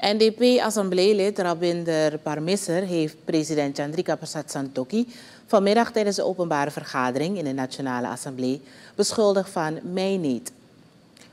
NDP-assembleelid Rabinder Parmisser heeft president Chandrika Persat Santokhi vanmiddag tijdens de openbare vergadering in de Nationale Assemblée beschuldigd van mijnheid.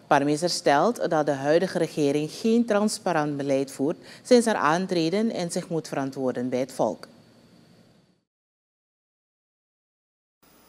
Parmisser stelt dat de huidige regering geen transparant beleid voert sinds haar aantreden en zich moet verantwoorden bij het volk.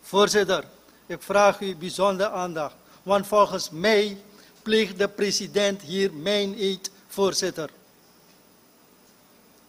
Voorzitter, ik vraag u bijzonder aandacht, want volgens mij pleegt de president hier mijn eet, voorzitter.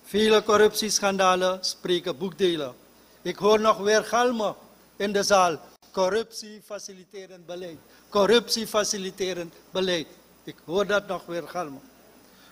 Vele corruptieschandalen spreken boekdelen. Ik hoor nog weer galmen in de zaal. Corruptie faciliterend beleid. Corruptie faciliterend beleid. Ik hoor dat nog weer galmen.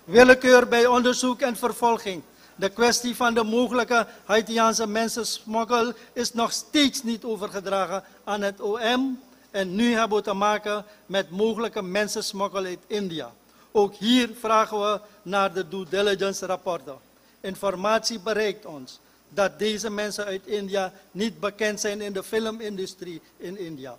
Willekeur bij onderzoek en vervolging. De kwestie van de mogelijke Haitiaanse mensensmokkel is nog steeds niet overgedragen aan het OM. En nu hebben we te maken met mogelijke mensensmokkel uit India. Ook hier vragen we naar de due diligence rapporten. Informatie bereikt ons dat deze mensen uit India niet bekend zijn in de filmindustrie in India.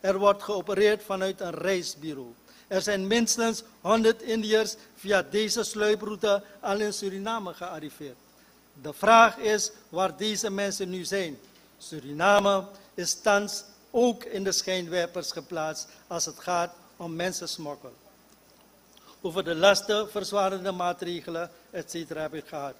Er wordt geopereerd vanuit een reisbureau. Er zijn minstens 100 Indiërs via deze sluiproute al in Suriname gearriveerd. De vraag is waar deze mensen nu zijn. Suriname is thans ook in de schijnwerpers geplaatst als het gaat om mensensmokkel. Over de lastenverzwarende maatregelen, etc. heb ik gehad.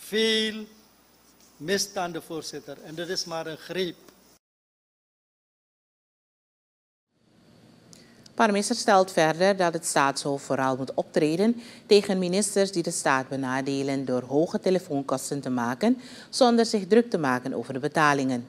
Veel misstanden, voorzitter. En dat is maar een greep. Parmisser stelt verder dat het staatshoofd vooral moet optreden tegen ministers die de staat benadelen door hoge telefoonkosten te maken zonder zich druk te maken over de betalingen.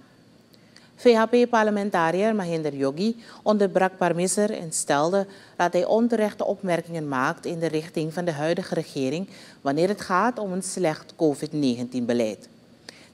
VHP-parlementariër Mahinder Yogi onderbrak Parmisser en stelde dat hij onterechte opmerkingen maakt in de richting van de huidige regering wanneer het gaat om een slecht COVID-19-beleid.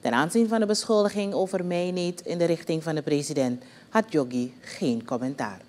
Ten aanzien van de beschuldiging over mij in de richting van de president had Yogi geen commentaar.